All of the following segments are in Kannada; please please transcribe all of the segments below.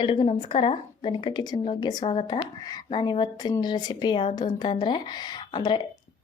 ಎಲ್ರಿಗೂ ನಮಸ್ಕಾರ. ಗಣಿಕಾ ಕಿಚನ್ ಬ್ಲಾಗ್ಗೆ ಸ್ವಾಗತ. ನಾನು ಇವತ್ತಿನ ರೆಸಿಪಿ ಯಾವುದು ಅಂತ ಅಂದರೆ ಅಂದರೆ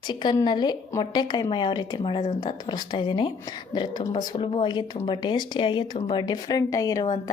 ಚಿಕನ್ನಲ್ಲಿ ಮೊಟ್ಟೆ ಕೈಮ ಯಾವ ರೀತಿ ಮಾಡೋದು ಅಂತ ತೋರಿಸ್ತಾ ಇದ್ದೀನಿ. ಅಂದರೆ ತುಂಬ ಸುಲಭವಾಗಿ, ತುಂಬ ಟೇಸ್ಟಿಯಾಗಿ ತುಂಬ ಡಿಫ್ರೆಂಟಾಗಿರುವಂಥ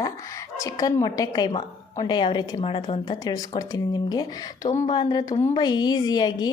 ಚಿಕನ್ ಮೊಟ್ಟೆ ಕೈಮ. ಉಂಡೆ ಯಾವ ರೀತಿ ಮಾಡೋದು ಅಂತ ತಿಳಿಸ್ಕೊಡ್ತೀನಿ ನಿಮಗೆ. ತುಂಬ ಅಂದರೆ ತುಂಬ ಈಸಿಯಾಗಿ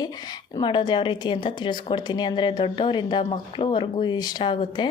ಮಾಡೋದು ಯಾವ ರೀತಿ ಅಂತ ತಿಳಿಸ್ಕೊಡ್ತೀನಿ. ಅಂದರೆ ದೊಡ್ಡವರಿಂದ ಮಕ್ಕಳುವರೆಗೂ ಇಷ್ಟ ಆಗುತ್ತೆ.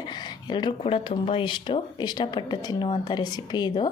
ಎಲ್ಲರೂ ಕೂಡ ತುಂಬ ಇಷ್ಟ. ಇಷ್ಟಪಟ್ಟು ತಿನ್ನುವಂಥ ರೆಸಿಪಿ ಇದು.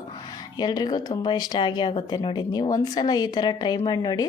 ಎಲ್ರಿಗೂ ತುಂಬ ಇಷ್ಟ ಆಗಿ ಆಗುತ್ತೆ ನೋಡಿ. ನೀವು ಒಂದು ಸಲ ಈ ಥರ ಟ್ರೈ ಮಾಡಿ ನೋಡಿ.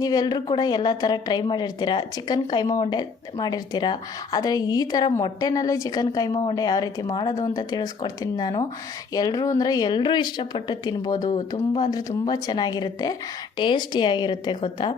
ನೀವೆಲ್ಲರೂ ಕೂಡ ಎಲ್ಲ ಥರ ಟ್ರೈ ಮಾಡಿರ್ತೀರ? ಚಿಕನ್ ಕೈಮಾ ಉಂಡೆ ಮಾಡಿರ್ತೀರ? ಆದರೆ ಈ ಥರ ಮೊಟ್ಟೆನಲ್ಲೇ ಚಿಕನ್ ಕೈಮಾ ಉಂಡೆ ಯಾವ ರೀತಿ ಮಾಡೋದು ಅಂತ ತಿಳಿಸ್ಕೊಡ್ತೀನಿ ನಾನು. ಎಲ್ಲರೂ ಅಂದರೆ ಎಲ್ಲರೂ ಇಷ್ಟಪಟ್ಟು ತಿನ್ಬೋದು. ತುಂಬ ಅಂದರೆ ತುಂಬ ಚೆನ್ನಾಗಿರುತ್ತೆ, ಟೇಸ್ಟಿಯಾಗಿರುತ್ತೆ ಗೊತ್ತಾ?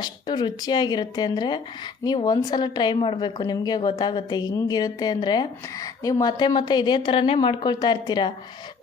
ಅಷ್ಟು ರುಚಿಯಾಗಿರುತ್ತೆ ಅಂದರೆ ನೀವು ಒಂದು ಸಲ ಟ್ರೈ ಮಾಡಬೇಕು, ನಿಮಗೆ ಗೊತ್ತಾಗುತ್ತೆ. ಹಿಂಗಿರುತ್ತೆ ಅಂದರೆ ನೀವು ಮತ್ತೆ ಮತ್ತೆ ಇದೇ ಥರನೇ ಮಾಡ್ಕೊಳ್ತಾ ಇರ್ತೀರ?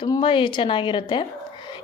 ತುಂಬ ಚೆನ್ನಾಗಿರುತ್ತೆ.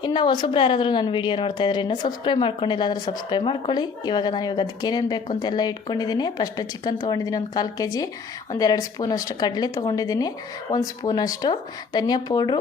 ಇನ್ನು ಹೊಸಬ್ರು ಯಾರಾದರೂ ನನ್ನ ವೀಡಿಯೋ ನೋಡ್ತಾ ಇದ್ರೆ ಇನ್ನೂ ಸಬ್ಸ್ಕ್ರೈಬ್ ಮಾಡ್ಕೊಂಡಿಲ್ಲ ಅಂದರೆ ಸಬ್ಸ್ಕ್ರೈಬ್ ಮಾಡ್ಕೊಳ್ಳಿ. ಇವಾಗ ನಾನು ಇವಾಗ ಅದಕ್ಕೆ ಏನೇನು ಬೇಕು ಅಂತೆಲ್ಲ ಇಟ್ಕೊಂಡಿದ್ದೀನಿ. ಫಸ್ಟು ಚಿಕನ್ ತೊಗೊಂಡಿದ್ದೀನಿ, ಒಂದು ಕಾಲು ಕೆ ಜಿ ಒಂದೆರಡು ಸ್ಪೂನಷ್ಟು ಕಡಲೆ ತೊಗೊಂಡಿದ್ದೀನಿ, ಒಂದು ಸ್ಪೂನಷ್ಟು ಧನಿಯಾ ಪೌಡ್ರು,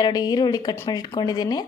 ಎರಡು ಈರುಳ್ಳಿ ಕಟ್ ಮಾಡಿ ಇಟ್ಕೊಂಡಿದ್ದೀನಿ.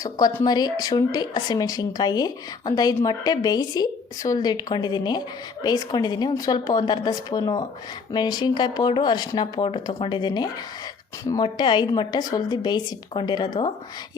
ಸೊ ಕೊತ್ತಂಬರಿ ಶುಂಠಿ ಹಸಿಮೆಣ್ಸಿನ್ಕಾಯಿ ಒಂದು ಐದು ಮೊಟ್ಟೆ ಬೇಯಿಸಿ ಸುಲ್ದು ಇಟ್ಕೊಂಡಿದ್ದೀನಿ. ಬೇಯಿಸ್ಕೊಂಡಿದ್ದೀನಿ. ಒಂದು ಸ್ವಲ್ಪ ಒಂದು ಅರ್ಧ ಸ್ಪೂನು ಮೆಣಸಿನ್ಕಾಯಿ ಪೌಡ್ರು, ಅರಿಶಿನ ಪೌಡ್ರು ತೊಗೊಂಡಿದ್ದೀನಿ. ಮೊಟ್ಟೆ, ಐದು ಮೊಟ್ಟೆ ಸುಲ್ದು ಬೇಯಿಸಿಟ್ಕೊಂಡಿರೋದು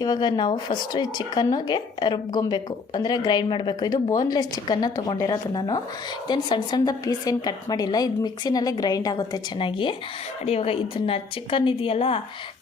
ಇವಾಗ ನಾವು ಫಸ್ಟು ಈ ಚಿಕನ್ನಿಗೆ ರುಬ್ಕೊಬೇಕು ಅಂದರೆ ಗ್ರೈಂಡ್ ಮಾಡಬೇಕು. ಇದು ಬೋನ್ಲೆಸ್ ಚಿಕನ್ನ ತೊಗೊಂಡಿರೋದು ನಾನು. ಇದೇನು ಸಣ್ಣ ಸಣ್ಣದ ಪೀಸ್ ಏನು ಕಟ್ ಮಾಡಿಲ್ಲ. ಇದು ಮಿಕ್ಸಿನಲ್ಲೇ ಗ್ರೈಂಡ್ ಆಗುತ್ತೆ ಚೆನ್ನಾಗಿ. ಅದು ಇವಾಗ ಇದನ್ನು ಚಿಕನ್ ಇದೆಯಲ್ಲ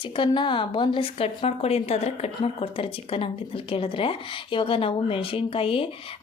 ಚಿಕನ್ನ ಬೋನ್ಲೆಸ್ ಕಟ್ ಮಾಡಿಕೊಡಿ ಅಂತಂದರೆ ಕಟ್ ಮಾಡಿಕೊಡ್ತಾರೆ ಚಿಕನ್ ಅಂಗಡಿನಲ್ಲಿ ಕೇಳಿದ್ರೆ. ಇವಾಗ ನಾವು ಮೆಣಸಿನ್ಕಾಯಿ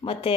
ಮತ್ತು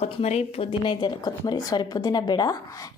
ಕೊತ್ತಂಬರಿ ಪುದೀನ ಇದೆ ಕೊತ್ತಂಬರಿ ಸಾರಿ ಪುದೀನ ಬೇಡ.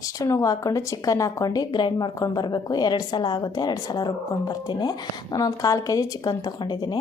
ಇಷ್ಟನ್ನು ಹಾಕ್ಕೊಂಡು ಚಿಕನ್ ಹಾಕ್ಕೊಂಡು ಗ್ರೈಂಡ್ ಮಾಡ್ಕೊಂಡು ಬರಬೇಕು. ಎರಡು ಸಲ ಆಗುತ್ತೆ. ಎರಡು ಸಲ ರುಬ್ಕೊಂಡು ಬರ್ತೀನಿ. ನಾನೊಂದು ಕಾಲು ಕೆ ಜಿ ಚಿಕನ್ ತೊಗೊಂಡಿದ್ದೀನಿ.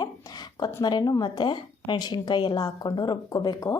ಕೊತ್ತಂಬರಿನೂ ಮತ್ತು ಮೆಣಸಿನ್ಕಾಯಿ ಎಲ್ಲ ಹಾಕ್ಕೊಂಡು ರುಬ್ಕೋಬೇಕು.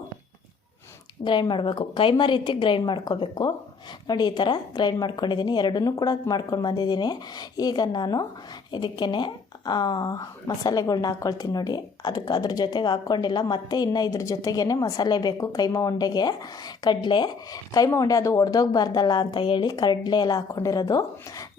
ಗ್ರೈಂಡ್ ಮಾಡಬೇಕು. ಕೈಮ ರೀತಿ ಗ್ರೈಂಡ್ ಮಾಡ್ಕೋಬೇಕು. ನೋಡಿ, ಈ ಥರ ಗ್ರೈಂಡ್ ಮಾಡ್ಕೊಂಡಿದ್ದೀನಿ. ಎರಡನ್ನೂ ಕೂಡ ಮಾಡ್ಕೊಂಡು ಬಂದಿದ್ದೀನಿ. ಈಗ ನಾನು ಇದಕ್ಕೇ ಮಸಾಲೆಗಳ್ನ ಹಾಕ್ಕೊಳ್ತೀನಿ ನೋಡಿ. ಅದಕ್ಕೆ ಅದ್ರ ಜೊತೆಗೆ ಹಾಕ್ಕೊಂಡಿಲ್ಲ. ಮತ್ತೆ ಇನ್ನು ಇದ್ರ ಜೊತೆಗೇ ಮಸಾಲೆ ಬೇಕು. ಕೈಮ ಉಂಡೆಗೆ, ಕಡಲೆ. ಕೈಮ ಉಂಡೆ ಅದು ಒಡೆದೋಗ್ಬಾರ್ದಲ್ಲ ಅಂತ ಹೇಳಿ ಕಡಲೆ ಎಲ್ಲ ಹಾಕ್ಕೊಂಡಿರೋದು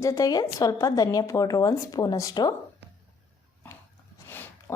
ಜೊತೆಗೆ ಸ್ವಲ್ಪ ಧನಿಯಾ ಪೌಡ್ರು, ಒಂದು ಸ್ಪೂನಷ್ಟು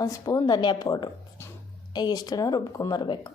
ಒಂದು ಸ್ಪೂನ್ ಧನಿಯಾ ಪೌಡ್ರು. ಈಗ ಇಷ್ಟನ್ನು ರುಬ್ಕೊಂಬರ್ಬೇಕು.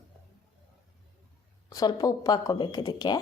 ಸ್ವಲ್ಪ ಉಪ್ಪು ಹಾಕ್ಕೋಬೇಕು ಇದಕ್ಕೆ.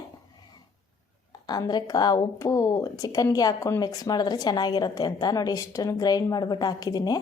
ಅಂದರೆ ಕಾ, ಉಪ್ಪು ಚಿಕನ್ಗೆ ಹಾಕ್ಕೊಂಡು ಮಿಕ್ಸ್ ಮಾಡಿದ್ರೆ ಚೆನ್ನಾಗಿರುತ್ತೆ ಅಂತ. ನೋಡಿ, ಇಷ್ಟನ್ನು ಗ್ರೈಂಡ್ ಮಾಡಿಬಿಟ್ಟು ಹಾಕಿದ್ದೀನಿ.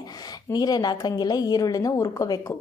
ನೀರೇನು ಹಾಕೋಂಗಿಲ್ಲ, ಈರುಳ್ಳಿನ ಹುರ್ಕೋಬೇಕು.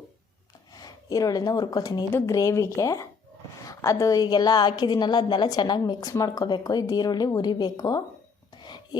ಈರುಳ್ಳಿನ ಹುರ್ಕೋತೀನಿ. ಇದು ಗ್ರೇವಿಗೆ. ಅದು ಈಗೆಲ್ಲ ಹಾಕಿದ್ದೀನಲ್ಲ, ಅದನ್ನೆಲ್ಲ ಚೆನ್ನಾಗಿ ಮಿಕ್ಸ್ ಮಾಡ್ಕೋಬೇಕು. ಇದು ಈರುಳ್ಳಿ ಉರಿಬೇಕು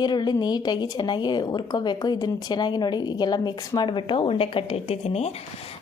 ಈರುಳ್ಳಿ ನೀಟಾಗಿ ಚೆನ್ನಾಗಿ ಹುರ್ಕೋಬೇಕು. ಇದನ್ನು ಚೆನ್ನಾಗಿ ನೋಡಿ, ಈಗೆಲ್ಲ ಮಿಕ್ಸ್ ಮಾಡಿಬಿಟ್ಟು ಉಂಡೆ ಕಟ್ಟಿಟ್ಟಿದ್ದೀನಿ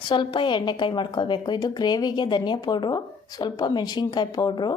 ಸ್ವಲ್ಪ ಎಣ್ಣೆಕಾಯಿ ಮಾಡ್ಕೋಬೇಕು. ಇದು ಗ್ರೇವಿಗೆ ಧನಿಯಾ ಪೌಡ್ರು. ಸ್ವಲ್ಪ ಮೆಣಸಿನ್ಕಾಯಿ ಪೌಡ್ರು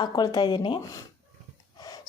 ಹಾಕ್ಕೊಳ್ತಾ ಇದ್ದೀನಿ.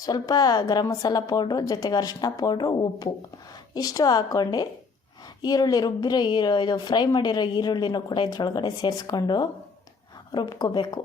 ಸ್ವಲ್ಪ ಗರಂ ಮಸಾಲ ಪೌಡ್ರು, ಜೊತೆಗೆ ಅರಿಶಿನ ಪೌಡ್ರು, ಉಪ್ಪು. ಇಷ್ಟು ಹಾಕ್ಕೊಂಡು ಈರುಳ್ಳಿ ರುಬ್ಬಿರೋ ಈರು, ಇದು ಫ್ರೈ ಮಾಡಿರೋ ಈರುಳ್ಳಿನೂ ಕೂಡ ಇದರೊಳಗಡೆ ಸೇರಿಸ್ಕೊಂಡು ರುಬ್ಕೋಬೇಕು.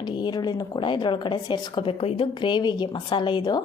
ಅದು ಈರುಳ್ಳಿನೂ ಕೂಡ ಇದರೊಳಗಡೆ ಸೇರಿಸ್ಕೋಬೇಕು. ಇದು ಗ್ರೇವಿಗೆ ಮಸಾಲೆ ಇದು.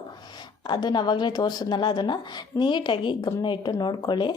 ಅದನ್ನು ಅವಾಗಲೇ ತೋರಿಸಿದ್ನಲ್ಲ, ಅದನ್ನು ನೀಟಾಗಿ ಗಮನ ಇಟ್ಟು ನೋಡ್ಕೊಳ್ಳಿ.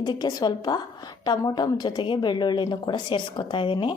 ಇದಕ್ಕೆ ಸ್ವಲ್ಪ ಟೊಮೊಟೊ ಜೊತೆಗೆ ಬೆಳ್ಳುಳ್ಳಿನೂ ಕೂಡ ಸೇರಿಸ್ಕೊತಾ ಇದ್ದೀನಿ.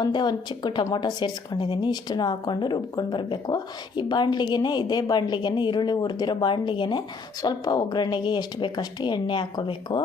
ಒಂದೇ ಒಂದು ಚಿಕ್ಕ ಟೊಮೊಟೊ ಸೇರಿಸ್ಕೊಂಡಿದ್ದೀನಿ. ಇಷ್ಟನ್ನು ಹಾಕ್ಕೊಂಡು ರುಬ್ಕೊಂಡು ಬರಬೇಕು. ಈ ಬಾಣಲಿಗೆ ಇದೇ ಬಾಣಲಿಗೆ ಈರುಳ್ಳಿ ಹುರಿದಿರೋ ಬಾಣಲಿಗೆ ಸ್ವಲ್ಪ ಒಗ್ಗರಣೆಗೆ ಎಷ್ಟು ಬೇಕಷ್ಟು ಎಣ್ಣೆ ಹಾಕ್ಕೋಬೇಕು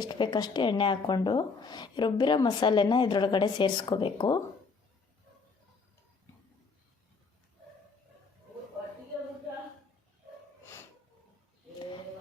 ಎಷ್ಟು ಬೇಕಷ್ಟು ಎಣ್ಣೆ ಹಾಕ್ಕೊಂಡು ರುಬ್ಬಿರೋ ಮಸಾಲೆನ ಇದರೊಳಗಡೆ ಸೇರಿಸ್ಕೋಬೇಕು.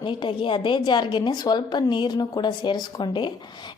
ನೀಟಾಗಿ ಅದೇ ಜಾರ್ಗೆ ಸ್ವಲ್ಪ ನೀರನ್ನು ಕೂಡ ಸೇರಿಸ್ಕೊಂಡು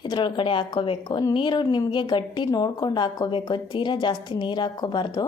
ಇದರೊಳಗಡೆ ಹಾಕ್ಕೋಬೇಕು. ನೀರು ನಿಮಗೆ ಗಟ್ಟಿ ನೋಡ್ಕೊಂಡು ಹಾಕ್ಕೋಬೇಕು. ತೀರಾ ಜಾಸ್ತಿ ನೀರು ಹಾಕ್ಕೋಬಾರ್ದು.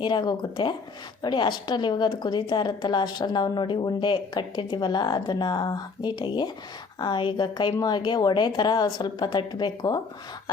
ನೀರಾಗೋಗುತ್ತೆ. ನೋಡಿ, ಅಷ್ಟರಲ್ಲಿ ಇವಾಗ ಅದು ಕುದೀತಾ ಇರುತ್ತಲ್ಲ, ಅಷ್ಟರಲ್ಲಿ ನಾವು ನೋಡಿ ಉಂಡೆ ಕಟ್ಟಿರ್ತೀವಲ್ಲ, ಅದನ್ನು ನೀಟಾಗಿ ಈಗ ಕೈಮಾಗೆ ಒಡೆ ಥರ ಸ್ವಲ್ಪ ತಟ್ಟಬೇಕು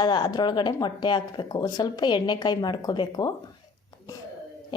ಅದು, ಅದರೊಳಗಡೆ ಮೊಟ್ಟೆ ಹಾಕಬೇಕು. ಸ್ವಲ್ಪ ಎಣ್ಣೆಕಾಯಿ ಮಾಡ್ಕೋಬೇಕು.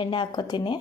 ಎಣ್ಣೆ ಹಾಕ್ಕೋತೀನಿ.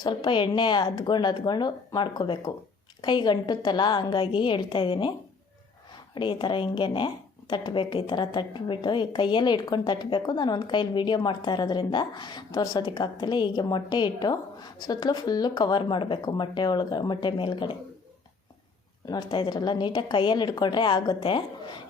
ಸ್ವಲ್ಪ ಎಣ್ಣೆ ಅದ್ಕೊಂಡು ಅದ್ಕೊಂಡು ಮಾಡ್ಕೋಬೇಕು. ಕೈಗೆ ಅಂಟುತ್ತಲ್ಲ ಹಂಗಾಗಿ ಹೇಳ್ತಾ ಇದ್ದೀನಿ. ನೋಡಿ, ಈ ಥರ ಹಿಂಗೇ ತಟ್ಟಬೇಕು, ಈ ಥರ ತಟ್ಟಿಬಿಟ್ಟು ಈ ಕೈಯಲ್ಲೇ ಇಟ್ಕೊಂಡು ತಟ್ಟಬೇಕು. ನಾನು ಒಂದು ಕೈಯಲ್ಲಿ ವೀಡಿಯೋ ಮಾಡ್ತಾ ಇರೋದ್ರಿಂದ ತೋರ್ಸೋದಕ್ಕಾಗ್ತಿಲ್ಲ ಹೀಗೆ ಮೊಟ್ಟೆ ಇಟ್ಟು ಸುತ್ತಲೂ ಫುಲ್ಲು ಕವರ್ ಮಾಡಬೇಕು ಮೊಟ್ಟೆ ಒಳಗ, ಮೊಟ್ಟೆ ಮೇಲ್ಗಡೆ. ನೋಡ್ತಾ ಇದ್ದೀರಲ್ಲ, ನೀಟಾಗಿ ಕೈಯಲ್ಲಿ ಹಿಡ್ಕೊಂಡ್ರೆ ಆಗುತ್ತೆ.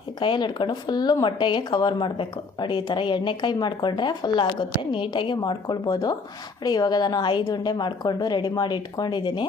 ಈ ಕೈಯಲ್ಲಿ ಹಿಡ್ಕೊಂಡು ಫುಲ್ಲು ಮೊಟ್ಟೆಗೆ ಕವರ್ ಮಾಡಬೇಕು. ನೋಡಿ, ಈ ಥರ ಎಣ್ಣೆಕಾಯಿ ಮಾಡಿಕೊಂಡ್ರೆ ಫುಲ್ ಆಗುತ್ತೆ. ನೀಟಾಗಿ ಮಾಡ್ಕೊಳ್ಬೋದು. ನೋಡಿ, ಇವಾಗ ನಾನು ಐದು ಉಂಡೆ ಮಾಡಿಕೊಂಡು ರೆಡಿ ಮಾಡಿ ಇಟ್ಕೊಂಡಿದ್ದೀನಿ.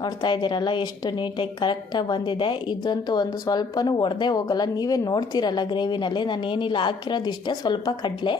ನೋಡ್ತಾ ಇದ್ದೀರಲ್ಲ, ಎಷ್ಟು ನೀಟಾಗಿ ಕರೆಕ್ಟಾಗಿ ಬಂದಿದೆ. ಇದಂತೂ ಒಂದು ಸ್ವಲ್ಪನೂ ಒಡೆದೇ ಹೋಗಲ್ಲ. ನೀವೇ ನೋಡ್ತೀರಲ್ಲ ಗ್ರೇವಿನಲ್ಲಿ. ನಾನು ಏನಿಲ್ಲ ಹಾಕಿರೋದು ಇಷ್ಟೇ ಸ್ವಲ್ಪ ಕಡಲೆ.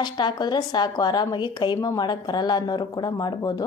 ಅಷ್ಟು ಹಾಕಿದ್ರೆ ಸಾಕು. ಆರಾಮಾಗಿ ಕೈಮ ಮಾಡೋಕ್ಕೆ ಬರಲ್ಲ ಅನ್ನೋರು ಕೂಡ ಮಾಡ್ಬೋದು.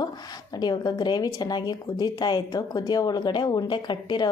ನೋಡಿ, ಇವಾಗ ಗ್ರೇವಿ ಚೆನ್ನಾಗಿ ಕುದೀತಾ ಇತ್ತು. ಕುದಿಯೋ ಒಳಗಡೆ ಉಂಡೆ ಕಟ್ಟಿರೋ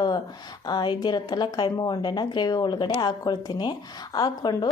ಇದಿರತ್ತಲ್ಲ ಕೈಮ ಉಂಡೆನ ಗ್ರೇವಿ ಒಳಗಡೆ ಹಾಕ್ಕೊಳ್ತೀನಿ ಹಾಕ್ಕೊಂಡು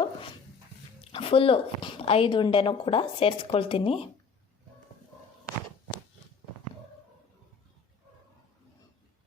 ಫುಲ್ಲು ಐದು ಉಂಡೆನೂ ಕೂಡ ಸೇರಿಸ್ಕೊಳ್ತೀನಿ.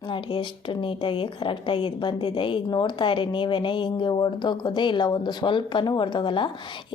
ನೋಡಿ, ಎಷ್ಟು ನೀಟಾಗಿ, ಕರೆಕ್ಟಾಗಿ ಇದು ಬಂದಿದೆ. ಈಗ ನೋಡ್ತಾ ಇರಿ ನೀವೇ ಹಿಂಗೆ ಒಡೆದೋಗೋದೇ ಇಲ್ಲ, ಒಂದು ಸ್ವಲ್ಪನೂ ಒಡೆದೋಗಲ್ಲ.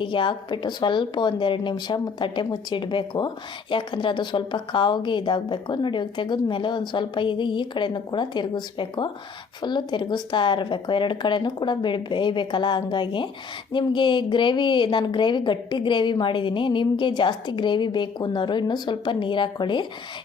ಈಗ ಹಾಕ್ಬಿಟ್ಟು ಸ್ವಲ್ಪ ಒಂದೆರಡು ನಿಮಿಷ ತಟ್ಟೆ ಮುಚ್ಚಿಡಬೇಕು. ಯಾಕಂದರೆ ಅದು ಸ್ವಲ್ಪ ಕಾವಿಗೆ ಇದಾಗಬೇಕು. ನೋಡಿ, ಇವಾಗ ತೆಗೆದ್ಮೇಲೆ ಒಂದು ಸ್ವಲ್ಪ ಈಗ ಈ ಕಡೆನೂ ಕೂಡ ತಿರುಗಿಸ್ಬೇಕು. ಫುಲ್ಲು ತಿರುಗಿಸ್ತಾ ಇರಬೇಕು. ಎರಡು ಕಡೆನೂ ಕೂಡ ಬಿಡ್, ಬೇಯಬೇಕಲ್ಲ ಹಂಗಾಗಿ. ನಿಮಗೆ ಗ್ರೇವಿ, ನಾನು ಗ್ರೇವಿ ಗಟ್ಟಿ ಗ್ರೇವಿ ಮಾಡಿದ್ದೀನಿ. ನಿಮಗೆ ಜಾಸ್ತಿ ಗ್ರೇವಿ ಬೇಕು ಅನ್ನೋರು ಇನ್ನೂ ಸ್ವಲ್ಪ ನೀರು ಹಾಕ್ಕೊಳ್ಳಿ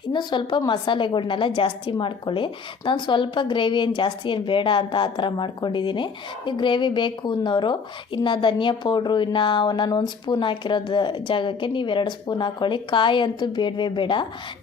ಇನ್ನೂ ಸ್ವಲ್ಪ ಮಸಾಲೆಗಳನ್ನೆಲ್ಲ ಜಾಸ್ತಿ ಮಾಡ್ಕೊಳ್ಳಿ. ನಾನು ಸ್ವಲ್ಪ ಗ್ರೇವಿ ಏನು ಜಾಸ್ತಿ ಏನು ಬೇಡ ಅಂತ ಆ ಥರ ಮಾಡ್ಕೊಂಡಿದ್ದೀನಿ. ನೀವು ಗ್ರೇವಿ ಬೇಕು ಅನ್ನೋರು, ಇನ್ನು ಧನಿಯಾ ಪೌಡ್ರು, ಇನ್ನು ನಾನು ಒಂದು ಸ್ಪೂನ್ ಹಾಕಿರೋದು ಜಾಗಕ್ಕೆ ನೀವು ಎರಡು ಸ್ಪೂನ್ ಹಾಕ್ಕೊಳ್ಳಿ ಕಾಯಿ ಅಂತೂ ಬೇಡವೇ ಬೇಡ.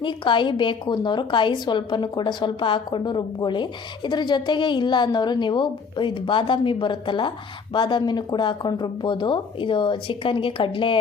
ನೀವು ಕಾಯಿ ಬೇಕು ಅನ್ನೋರು, ಕಾಯಿ ಸ್ವಲ್ಪನೂ ಕೂಡ ಸ್ವಲ್ಪ ಹಾಕ್ಕೊಂಡು ರುಬ್ಕೊಳ್ಳಿ. ಇದ್ರ ಜೊತೆಗೆ ಇಲ್ಲ ಅನ್ನೋರು, ನೀವು ಇದು ಬಾದಾಮಿ ಬರುತ್ತಲ್ಲ, ಬಾದಾಮಿನೂ ಕೂಡ ಹಾಕ್ಕೊಂಡು ರುಬ್ಬೋದು. ಇದು ಚಿಕನ್ಗೆ ಕಡಲೆ,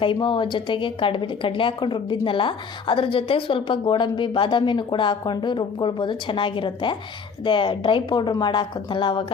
ಕೈಮೋ ಜೊತೆಗೆ ಕಡ್ಬಿ, ಕಡಲೆ ಹಾಕ್ಕೊಂಡು ರುಬ್ಬಿದ್ನಲ್ಲ, ಅದ್ರ ಜೊತೆಗೆ ಸ್ವಲ್ಪ ಗೋಡಂಬಿ, ಬಾದಾಮಿನೂ ಕೂಡ ಹಾಕ್ಕೊಂಡು ರುಬ್ಕೊಳ್ಬೋದು. ಚೆನ್ನಾಗಿರುತ್ತೆ. ಅದೇ ಡ್ರೈ ಪೌಡ್ರ್ ಮಾಡಿ ಹಾಕೋದ್ನಲ್ಲ ಅವಾಗ?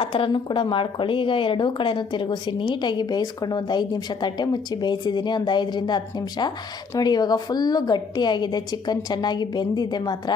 ಆ ಥರನೂ ಕೂಡ ಮಾಡ್ಕೊಳ್ಳಿ. ಈಗ ಎರಡೂ ಕಡೆನೂ ತಿರುಗಿಸಿ ನೀಟಾಗಿ ಬೇಯಿಸ್ಕೊಂಡು ಒಂದು ಐದು ನಿಮಿಷ ತಟ್ಟೆ ಮುಚ್ಚಿ ಬೇಯಿಸಿದ್ದೀನಿ ಒಂದು ಐದರಿಂದ ಹತ್ತು ನಿಮಿಷ. ನೋಡಿ, ಇವಾಗ ಫುಲ್ಲು ಗಟ್ಟಿಯಾಗಿದೆ. ಚಿಕನ್ ಚೆನ್ನಾಗಿ ಬೆಂದಿದೆ ಮಾತ್ರ.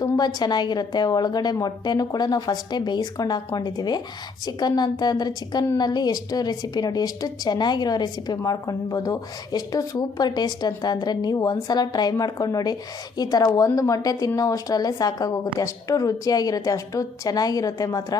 ತುಂಬ ಚೆನ್ನಾಗಿರುತ್ತೆ. ಒಳಗಡೆ ಮೊಟ್ಟೆನೂ ಕೂಡ ನಾವು ಫಸ್ಟೇ ಬೇಯಿಸ್ಕೊಂಡು ಹಾಕ್ಕೊಂಡಿದ್ದೀವಿ ಚಿಕನ್ ಅಂತ ಅಂದರೆ ಚಿಕನ್ನಲ್ಲಿ ಎಷ್ಟು ರೆಸಿಪಿ ನೋಡಿ, ಎಷ್ಟು ಚೆನ್ನಾಗಿರೋ ರೆಸಿಪಿ ಮಾಡ್ಕೊಳ್ಬೋದು ಎಷ್ಟು ಸೂಪರ್ ಟೇಸ್ಟ್ ಅಂತ ಅಂದರೆ ನೀವು ಒಂದು ಸಲ ಟ್ರೈ ಮಾಡ್ಕೊಂಡು ನೋಡಿ. ಈ ಥರ ಒಂದು ಮೊಟ್ಟೆ ತಿನ್ನೋ ಅಷ್ಟರಲ್ಲೇ ಸಾಕಾಗೋಗುತ್ತೆ. ಅಷ್ಟು ರುಚಿಯಾಗಿರುತ್ತೆ ಅಷ್ಟು ಚೆನ್ನಾಗಿರುತ್ತೆ ಮಾತ್ರ.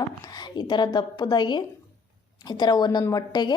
ಈ ಥರ ದಪ್ಪದಾಗಿ ಈ ಥರ ಒಂದೊಂದು ಮೊಟ್ಟೆಗೆ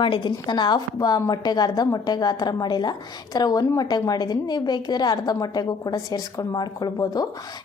ಮಾಡಿದ್ದೀನಿ. ನಾನು ಹಾಫ್ ಮೊಟ್ಟೆಗೆ ಅರ್ಧ ಮೊಟ್ಟೆಗೆ ಆ ಥರ ಮಾಡಿಲ್ಲ. ಈ ಥರ ಒಂದು ಮೊಟ್ಟೆಗೆ ಮಾಡಿದ್ದೀನಿ. ನೀವು ಬೇಕಿದ್ರೆ ಅರ್ಧ ಮೊಟ್ಟೆಗೂ ಕೂಡ ಸೇರಿಸ್ಕೊಂಡು ಮಾಡ್ಕೊಳ್ಬೋದು.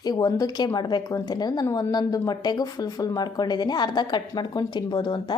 ಈಗ ಒಂದಕ್ಕೆ ಮಾಡಬೇಕು ಅಂತಂದರೆ ನಾನು ಒಂದೊಂದು ಮೊಟ್ಟೆಗೂ ಫುಲ್ ಫುಲ್ ಮಾಡ್ಕೊಂಡಿದ್ದೀನಿ. ಅರ್ಧ ಕಟ್ ಮಾಡ್ಕೊಂಡು ತಿನ್ಬೋದು ಅಂತ.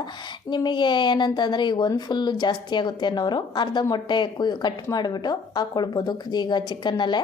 ನಿಮಗೆ ಏನಂತಂದರೆ ಈಗ ಒಂದು ಫುಲ್ಲು ಜಾಸ್ತಿ ಆಗುತ್ತೆ ಅನ್ನೋರು ಅರ್ಧ ಮೊಟ್ಟೆ ಕಟ್ ಮಾಡಿಬಿಟ್ಟು ಹಾಕ್ಕೊಳ್ಬೋದು ಈಗ ಚಿಕನ್ನಲ್ಲೇ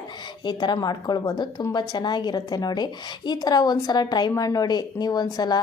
ಈ ಥರ ಮಾಡ್ಕೊಳ್ಬೋದು. ತುಂಬ ಚೆನ್ನಾಗಿರುತ್ತೆ ನೋಡಿ. ಈ ಥರ ಒಂದು ಸಲ ಟ್ರೈ ಮಾಡಿ ನೋಡಿ. ನೀವು ಒಂದು ಸಲ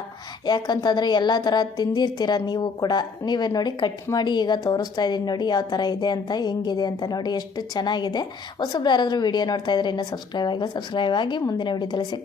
ಯಾಕಂತಂದರೆ ಎಲ್ಲ ಥರ ತಿಂದಿರ್ತೀರ ನೀವು ಕೂಡ ನೀವೇ ನೋಡಿ ಕಟ್ ಮಾಡಿ ಈಗ ತೋರಿಸ್ತಾ ಇದ್ದೀನಿ ನೋಡಿ ಯಾವ ಥರ ಇದೆ ಅಂತ, ಹೆಂಗಿದೆ ಅಂತ ನೋಡಿ ಎಷ್ಟು ಚೆನ್ನಾಗಿದೆ. ಹೊಸಬ್ರು ಯಾರಾದರೂ ವಿಡಿಯೋ ನೋಡ್ತಾ ಇದ್ರೆ ಇನ್ನೂ ಸಬ್ಸ್ಕ್ರೈಬ್ ಆಗಿಲ್ಲ ಸಬ್ಸ್ಕ್ರೈಬ್ ಆಗಿ ಮುಂದಿನ ವಿಡಿಯೋದಲ್ಲಿ ಸಿಕ್